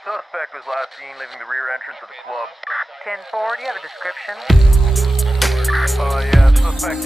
Suspect was last seen leaving the rear entrance of the club. 10-4, do you have a description? Uh, yeah, suspect